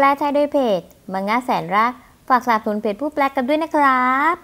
แปลไทยโดยเพจ มังงะแสนรัก ฝากสนับสนุนเพจผู้แปลกันด้วยนะครับ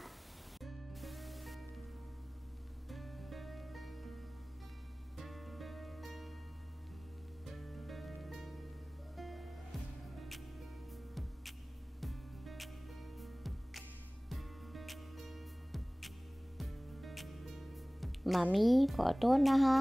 มามีขอโทษนะคะ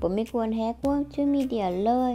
ผมไม่ควรแฮกพวกชื่อมีเดียเลย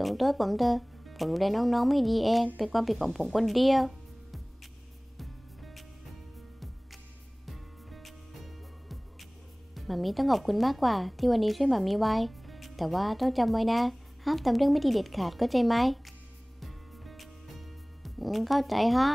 ลงโทษผมเถอะผมดูแลน้องๆไม่ดีเอง เป็นความผิดของผมคนเดียว มามีต้องขอบคุณมากกว่า ที่วันนี้ช่วยมามีไว้ แต่ว่าต้องจำไว้นะ ห้ามทำเรื่องไม่ดีเด็ดขาดก็ใจไหมเข้าใจฮะ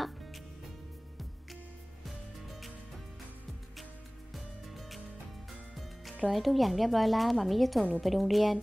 รอให้ทุกอย่างเรียบร้อยแล้วมามิจะส่งหนูไปโรงเรียน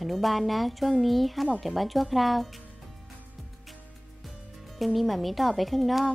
อนุบาลนะ ช่วงนี้ห้ามออกจากบ้านชั่วคราวเพรุ่งนี้หมามิต่อไปข้างนอก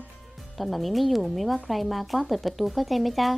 ตอนหมามิไม่อยู่ไม่ว่าใครมากว้างเปิดประตูเข้าใจไหมจ๊ะ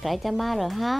ใครจะมาเหรอฮะ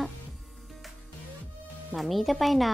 หมามิจะไปไหน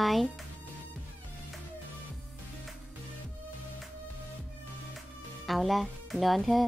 เอาละนอนเถอะ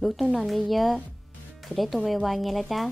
ลูกต้องนอนเยอะๆจะได้ตัวไวๆไงละจ๊ะ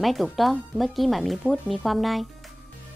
ไม่ถูกต้องเมื่อกี้หมามีพูดมีความนาย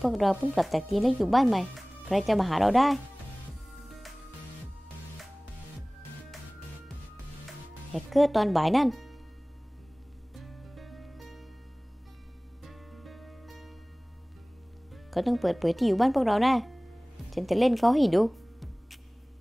พวกเราเพิ่งกลับจากจีนและอยู่บ้านใหม่ ใครจะมาหาเราได้ แฮกเกอร์ตอนบ่ายนั่น เขาต้องเปิดเผยที่อยู่บ้านพวกเราแน่ฉันจะเล่นเขาให้ดู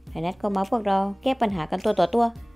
ไอ้นัดก็มาพวกเราแก้ปัญหากันตัวต่อตัววั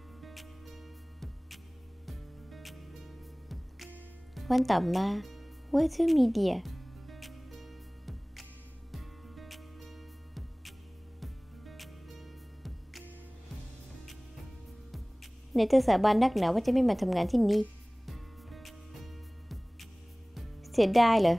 วันต่อมาเวอร์ชื่อมีเดียในเธอสาบานนักหนาว่าจะไม่มาทำงานที่นี่ เสียดายเหรอ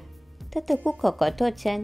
ถ้าเธอคุกขอขอโทษฉัน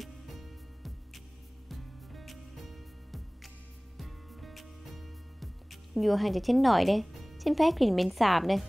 อยู่ห่างจากฉันหน่อยเลยฉันแพ้กลิ่นเหม็นสาบเลย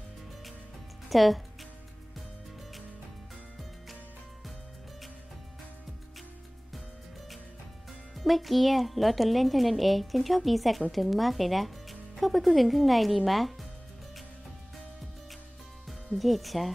เธอ มื่อกี้ล้อเธอเล่นเท่านั้นเอง ฉันชอบดีไซน์ของเธอมากเลยนะ เข้าไปคุยกันข้างในดีมะ เย็ดชา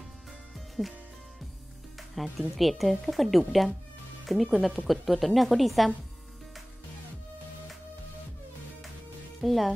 หาติงเกลียดเธอเขาก็ดุดำเธอไม่ควรมาปรากฏตัวต่อหน้าเขาดีซ้ำเหรอ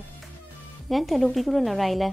งั้นเธอลุกดิ้นรุ่นอะไรล่ะ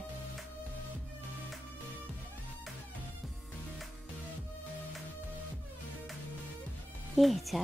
เย่จ้า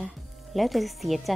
แล้วเธอจะเสียใจ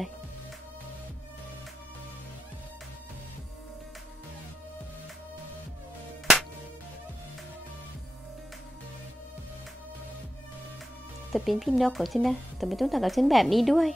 เธอเป็นพี่นกของฉันนะ แต่ไม่ต้องทำกับฉันแบบนี้ด้วย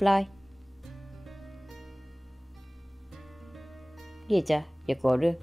ปล่อย เดี๋ยวจ้ะอย่าก่อเรื่อง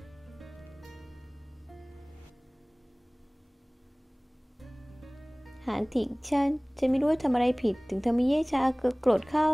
หานถิงฉัน ฉันไม่รู้ว่าทำอะไรผิด ถึงทำให้เย่ชากิดโกรธเข้า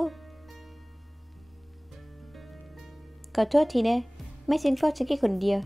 ขอโทษทีนะ ไม่ฉันเฝ้าฉันแค่คนเดียว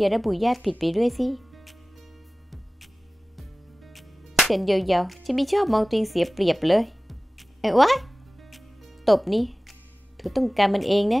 อย่าระบุญาติผิดไปด้วยสิเส้นยาวๆฉันไม่ชอบมองตัวเองเสียเปรียบเลยเอ้วะตบนี่เธอต้องการมันเองนะ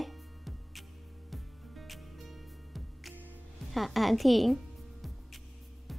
หาอ่านทิ้ง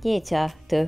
เย่ชาเธอ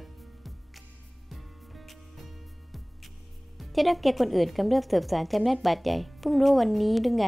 จะรับแกคนอื่นกำเริบเสิร์ฟสารแจำแนกบาดใหญ่เพิ่งรู้วันนี้หรือไง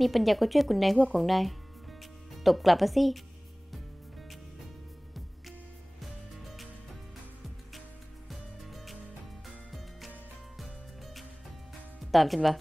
มีปัญญาก็ช่วยคุณนายพวของนาย ตบกลับมาสิ ตามฉันมา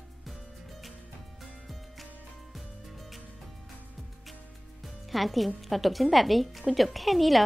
หาทิงก่อนตบฉันแบบนี้ คุณจบแค่นี้เหรอ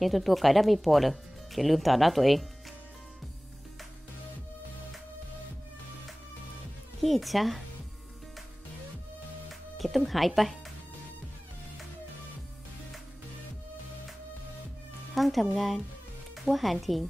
ยังตัวตัวไก่ได้ไม่พอเลยอย่าลืมฐานะตัวเอง พี่ชาแกต้องหายไป ห้องทำงานว่าหานทิ้ง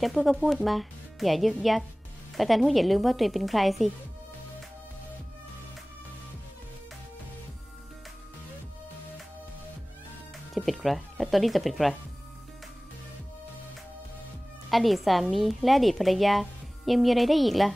จะพูดก็พูดมา อย่ายึกยักประธานหัวอย่าลืมว่าตัวเองเป็นใครสิ จะเป็นใคร แล้วตอนนี้จะเป็นใคร อดีตสามีและอดีตภรรยายังมีอะไรได้อีกล่ะ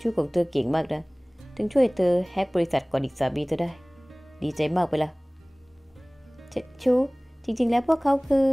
ชูของเธอเก่งมากนะ ถึงช่วยเธอแฮกบริษัทก่อนอีกสามีเธอได้ ดีใจมากไปละเชชูจริง ๆ แล้วพวกเขาคือ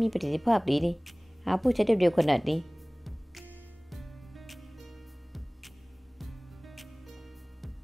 มีประสิทธิภาพดีนี่หาผู้ใช้ได้เร็วขนาดนี้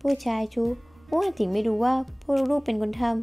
ผู้ชายชูว่าถึงไม่รู้ว่าผู้ลูกเป็นคนทำ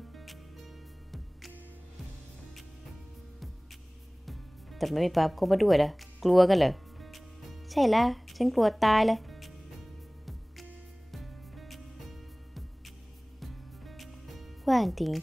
แต่ไม่ปั๊บเขามาด้วยล่ะ กลัวกันเหรอ ใช่แล้วฉันกลัวตายเลย ว่าอันถิง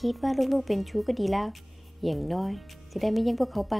คิดว่าลูกๆเป็นชู้ก็ดีแล้ว อย่างน้อยจะได้ไม่แย่งพวกเขาไป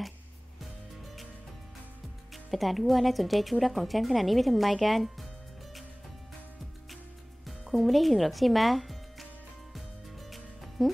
ประธานทั่วน่าสนใจชู้รักของฉันขนาดนี้ไปทำไมกัน คงไม่ได้หึงหรอกใช่ไหมหึ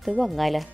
เธอว่าไงล่ะ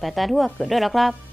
ประธานทั่วเกิดด้วยหรอครับ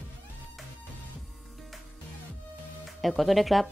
เออขอโทษด้ครับ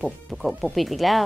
ผมผมผมผิดอีกแล้ว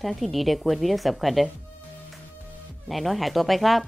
ทางที่ดีเด็กควรมีเรื่องสำคัญเด้อนายน้อยหายตัวไปครับ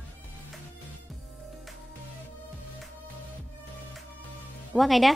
ว่าไงนะ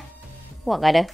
ว่าไงเด้อ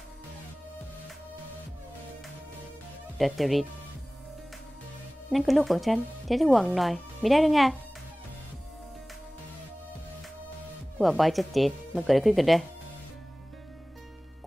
ดัตเตอริดนั่นคือลูกของฉัน ฉันจะห่วงหน่อย ไม่ได้หรือไงว่าใบชัดเจนมันเกิดอะไรขึ้นกันได้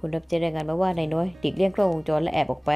คุณรับแจ้งรายงานมาว่านายน้อยดิกเลี่ยงกล้องวงจรและแอบออกไป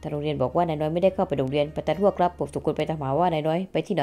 ทางโรงเรียนบอกว่านายน้อยไม่ได้เข้าไปโรงเรียนประธานพวครับผมสุกุลไปตามหาว่านายน้อยไปที่ไหน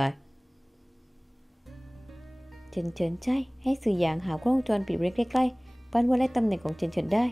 เฉินเฉินใช่ ให้สื่ออย่างหากล้องวงจรปิดบริเวณใกล้ๆบ้านว่าและตำแหน่งของเฉินเฉินได้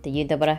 แต่ยืนทำอะไร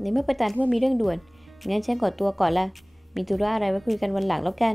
ในเมื่อประธานว่ามีเรื่องด่วนงั้นฉันขอตัวก่อนละมีธุระอะไรไว้คุยกันวันหลังแล้วกัน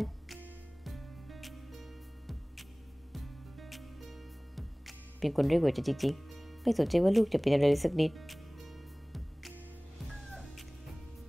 เป็นคนเรียกหัวใจจริงๆ ไม่สนใจว่าลูกจะเป็นอะไรสักนิด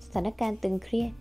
สถานการณ์ตึงเครียด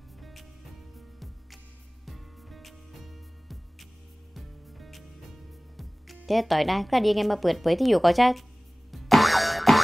เจ๊ต่อยนายกล้าดีไงมาเปิดเผยที่อยู่ของฉัน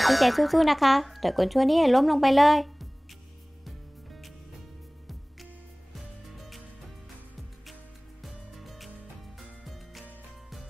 พี่ใจสู้ๆนะคะ แต่คนชั่วนี่ล้มลงไปเลย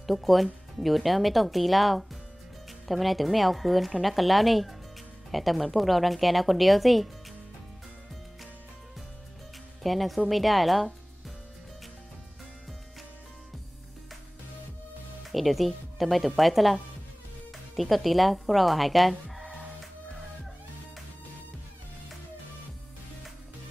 ทุกคนหยุดนะไม่ต้องตีเล่า ทำไมนายถึงไม่เอาคืนเรานัดกันแล้วนี่แค่แต่เหมือนพวกเรารังแกนายคนเดียวสิแค่นักสู้ไม่ได้แล้วเเดี๋ยวสิทำไมถึงไปซะล่ะตีก็ตีแล้วพวกเราหายกัน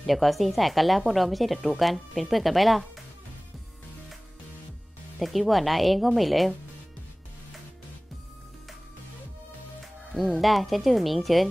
เดี๋ยวก่อนสิสายกันแล้วพวกเราไม่ใช่ศัตรูกัน เป็นเพื่อนกันไหมล่ะ แต่คิดว่านายเองก็ไม่เลว อืม ได้ฉันชื่อหมิงเฉิน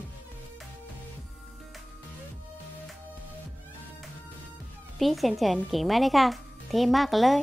พี่เฉินเฉินเก่งมากเลยค่ะ เท่มากเลย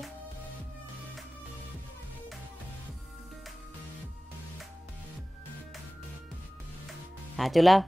หาจุดแล้ว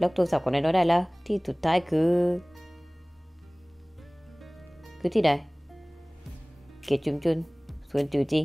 ล็อกโทรศัพท์ของนายน้อยได้แล้ว ที่สุดท้ายคือ คือที่ไหนเกตจุมจุนสวนจูจี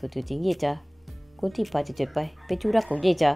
สวนจูจีเย่จ้าคนที่พาจะจดไปเป็นชู้รักของเย่จ้า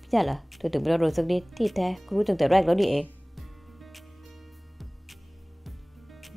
พี่จ้าล่ะเธอถึงไม่รอรู้สักนิดที่แท้ก็รู้ตั้งแต่แรกแล้วนี่เอง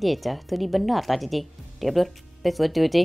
เย่จ้าเธอดีบันหน้าตาจริงๆเดี๋ยวรถไปสวนจูจี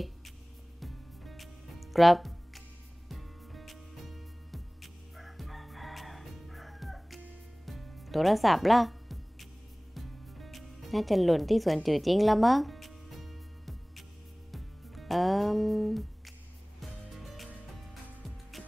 ครับโทรศัพท์ล่ะ น่าจะหล่นที่สวนจือจริงแล้วมั้ง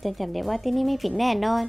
จะจำได้ว่าที่นี่ไม่ผิดแน่นอน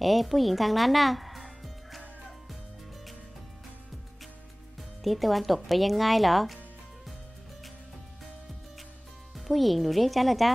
เอ๊ผู้หญิงทางนั้นน่ะทิศตะวันตกไปยังไงเหรอ ผู้หญิงหนูเรียกฉันเหรอจ๊ะ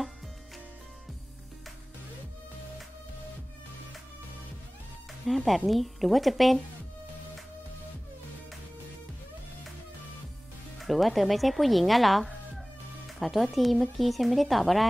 หน้าแบบนี้หรือว่าจะเป็น รือว่าเธอไม่ใช่ผู้หญิงอะเหรอ ขอโทษทีเมื่อกี้ฉันไม่ได้ตอบอะไร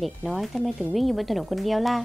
เด็กน้อยทำไมถึงวิ่งอยู่บนถนนคนเดียวล่ะ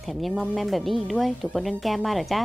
แถมยังมอมแมมแบบนี้อีกด้วย ถูกคนรังแกมาเหรอจ๊ะ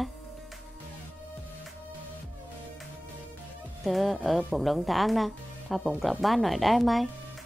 เธอเออผมหลงทางนะพาผมกลับบ้านหน่อยได้ไหม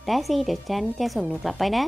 ได้สิ เดี๋ยวฉันจะส่งหนูกลับไปนะ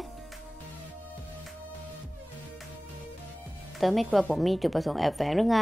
เธอไม่กลัวผมมีจุดประสงค์แอบแฝงหรือไง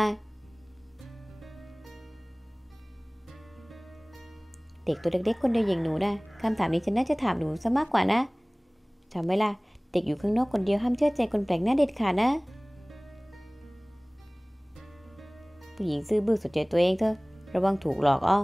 เด็กตัวเล็กๆคนเดียวอย่างหนูนะคำถามนี้ฉันน่าจะถามหนูซะมากกว่านะจำไว้ล่ะ เด็กอยู่ข้างนอกคนเดียวห้ามเชื่อใจคนแปลกหน้าเด็ดขาดนะ ผู้หญิงซื่อบื้อสุดใจตัวเองเธอะ ระวังถูกหลอกอ้อ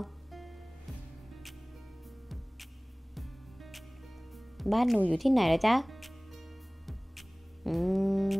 บ้านหนูอยู่ที่ไหนละจ๊ะ อืม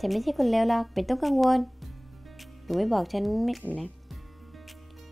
ฉันไม่ใช่คนเลวหรอกเป็นต้องกังวล หนูไม่บอกฉันไม่นะ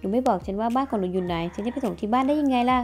หนูไม่บอกฉันว่าบ้านของหนูอยู่ไหน ฉันจะไปส่งที่บ้านได้ยังไงล่ะ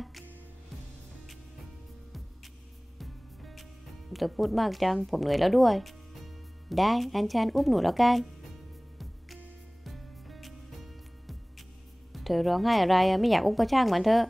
เธอพูดมากจัง ผมเหนื่อยแล้วด้วย ได้อันชันอุ้มหนูแล้วกัน เธอร้องไห้อะไรอะไม่อยากอุ้มก็ช่างมันเถอะ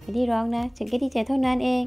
ไม่ได้ร้องนะ ฉันแค่ดีใจเท่านั้นเอง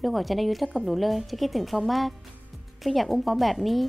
ลูกของฉันอายุเท่ากับหนูเลย ฉันคิดถึงเขามาก ก็อยากอุ้มเขาแบบนี้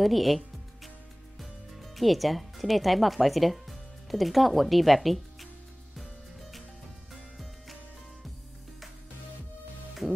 อดีเองเย่จ้ะฉันได้ท้ายมากไปสิเด้อเธอถึงกล้าอวดดีแบบนี้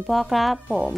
พ่อครับผม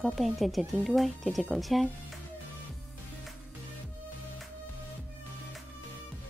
ก็เป็นเจนเจนจริงด้วยเจนเจนของฉัน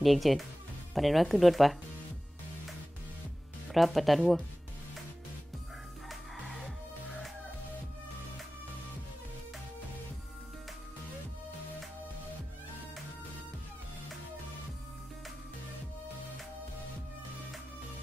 เด็กเจนไปไหนน้อยขึ้นรถปะครับไปตัดหัว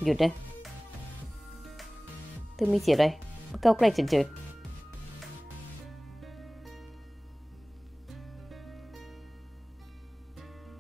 หยุดนะเธอมีเสียอะไรเข้าใกล้ฉันเจอ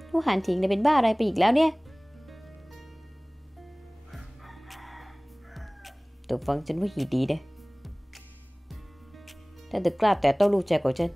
ผู้หันทิ้งเนี่ยเป็นบ้าอะไรไปอีกแล้วเนี่ยตัวฟังฉันว่าหีดีนะถ้าเธอกล้าแต่ต้องลูกชายของฉัน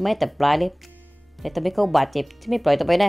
ไม่แต่ปลายเล็บแต่ทำให้เขาบาดเจ็บฉันไม่ปล่อยต่อไปได้